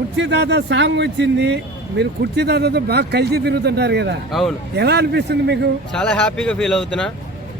కుర్చీ తాత సాంగ్ వచ్చింది. మీరు కుర్చీ తాతతో బాగా కలిసి తిరుగుతుంటారు కదా. అవును. ఎలా అనిపిస్తుంది మీకు? చాలా హ్యాపీగా ఫీల్ అవుతున్నా.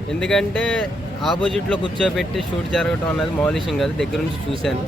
ఎందుకంటే ఆపోజిట్లో కూర్చోబెట్టి షూట్ జరగటం అన్నది మామూలు విషయం కాదు దగ్గర నుంచి చూశాను.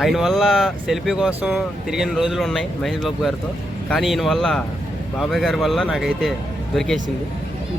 ఆయన వల్ల సెల్ఫీ కోసం తిరిగిన రోజులు ఉన్నాయి మహేష్ బాబు గారితో. కానీ ఈయన వల్ల బాబాయ్ గారి వల్ల నాకైతే దొరికేసింది.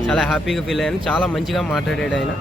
చాలా హ్యాపీగా ఫీల్ అయ్యాను. చాలా మంచిగా మాట్లాడాడు ఆయన.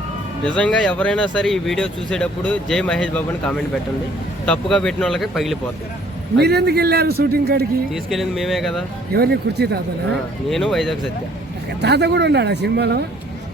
నిజంగా ఎవరైనా సరే ఈ వీడియో చూసేటప్పుడు జై మహేష్ బాబు అని కామెంట్ పెట్టండి. తప్పుగా పెట్టిన వాళ్ళకి పగిలిపోతుంది మీరెందుకు వెళ్ళారు షూటింగ్ కాడికి? తీసుకెళ్ళింది మేమే కదా. ఎవరిని? కుర్చీ తాతనా? ఆ, నేను వైజాగ్ సత్య. తాత కూడా ఉన్నాడు ఆ సినిమాలో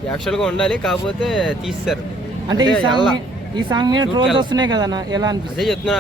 యాక్చువల్గా ఉండాలి కాకపోతే తీస్తారు. అంటే ఈ సాంగ్ ఈ సాంగ్ మీద ట్రోల్స్ వస్తున్నాయి కదా ఎలా అనిపిస్తుంది? అదే చెప్తున్నా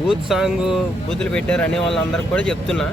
బూత్ సాంగ్ బూతులు పెట్టారు అనే వాళ్ళందరికీ కూడా చెప్తున్నా.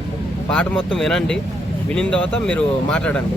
పాట మొత్తం వినండి. వినిన తర్వాత మీరు మాట్లాడండి.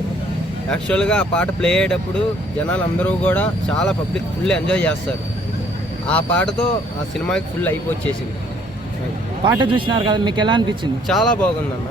యాక్చువల్గా ఆ పాట ప్లే అయ్యేటప్పుడు జనాలు అందరూ కూడా చాలా పబ్లిక్ ఫుల్ ఎంజాయ్ చేస్తారు. ఆ పాటతో ఆ సినిమాకి ఫుల్ అయిపోచ్చేసింది పాట చూసినారు కదా మీకు ఎలా అనిపించింది? చాలా బాగుందన్న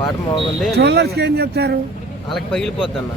పాట బాగుంది. ట్రోలర్స్ ఏం చెప్తారు? వాళ్ళకి పగిలిపోద్ది అన్న.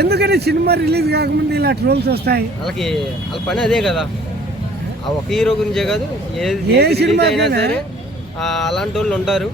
ఎందుకని సినిమా రిలీజ్ కాకముందు ఇలా ట్రోల్స్ వస్తాయి? వాళ్ళకి వాళ్ళ పని అదే కదా. ఆ ఒక హీరో గురించే కాదు ఏ సినిమాకైనా? అయినా సరే అలాంటి వాళ్ళు ఉంటారు.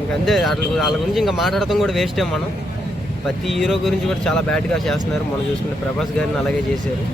ఇంకంతే వాళ్ళ వాళ్ళ గురించి ఇంకా మాట్లాడటం కూడా వేస్టే మనం. ప్రతి హీరో గురించి కూడా చాలా బ్యాడ్గా చేస్తున్నారు. మనం చూసుకుంటే ప్రభాస్ గారిని అలాగే చేశారు.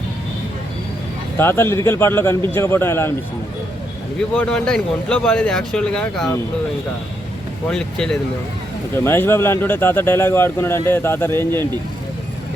తాత లిరికల్ పాటలో కనిపించకపోవడం ఎలా అనిపిస్తుంది? అనిపిపోవడం అంటే ఆయనకి ఒంట్లో బాగాలేదు యాక్చువల్గా అప్పుడు ఇంకా ఫోన్ లిఫ్ట్ చేయలేదు మేము. ఓకే మహేష్ బాబు లాంటి తాత డైలాగ్ వాడుకున్నాడు అంటే తాత రేంజ్ ఏంటి?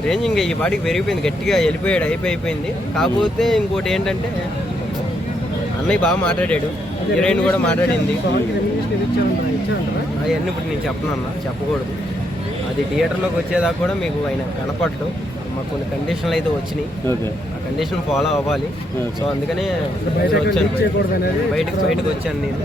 రేంజ్ ఇంకా ఈ బాడీకి పెరిగిపోయింది గట్టిగా వెళ్ళిపోయాడు అయిపోయి అయిపోయింది కాకపోతే ఇంకోటి ఏంటంటే అన్నయ్య బాగా మాట్లాడాడు. హీరోయిన్ కూడా మాట్లాడింది. అవన్నీ ఇప్పుడు నేను చెప్పను అన్న చెప్పకూడదు. అది థియేటర్లోకి వచ్చేదాకా కూడా మీకు ఆయన కనపడదు మాకు కొన్ని కండిషన్లు అయితే వచ్చినాయి. ఆ కండిషన్ ఫాలో అవ్వాలి. సో అందుకనే వచ్చాను బయటకు. బయటకు వచ్చాను నేను.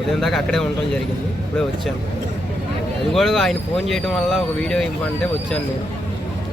ఉదయం దాకా అక్కడే ఉండటం జరిగింది. ఇప్పుడే వచ్చాను. అది కూడా ఆయన ఫోన్ చేయడం వల్ల ఒక వీడియో ఇవ్వమంటే వచ్చాను నేను.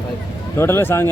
అది. టోటల్గా సాంగ్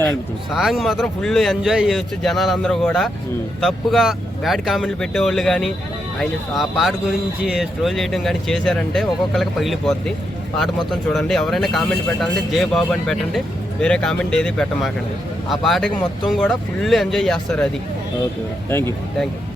సాంగ్ మాత్రం ఫుల్ ఎంజాయ్ చేయొచ్చు జనాలందరూ కూడా. మ్మ్. తప్పుగా బ్యాడ్ కామెంట్లు పెట్టేవాళ్ళు కానీ ఆయన ఆ పాట గురించి స్ట్రోల్ చేయడం కానీ చేశారంటే ఒక్కొక్కరికి పగిలిపోద్ది. పాట మొత్తం చూడండి. ఎవరైనా కామెంట్ పెట్టాలంటే జే బాబు అని పెట్టండి. వేరే కామెంట్ ఏది పెట్టమాకండి. ఆ పాటకి మొత్తం కూడా ఫుల్ ఎంజాయ్ చేస్తారు అది. Okay thank you thank you